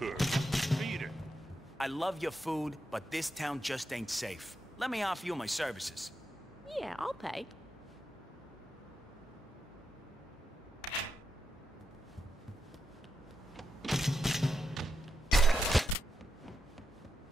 Walker. I love your food, but this town just ain't safe. Let me offer you my services. Yeah, I'll pay.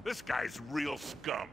This guy's real scum.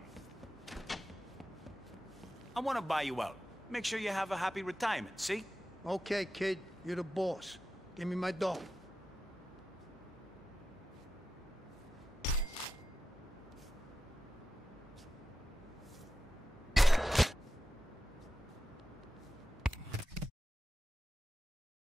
I want to buy you out. Make sure you have a happy retirement, see? Okay, kid, you're the boss. Give me my dough.